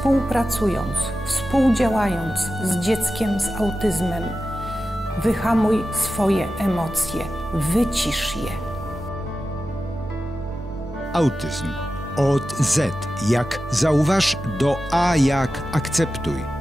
współpracując, współdziałając z dzieckiem z autyzmem, wyhamuj swoje emocje, wycisz je. Autyzm. Od Z jak zauważ do A jak akceptuj.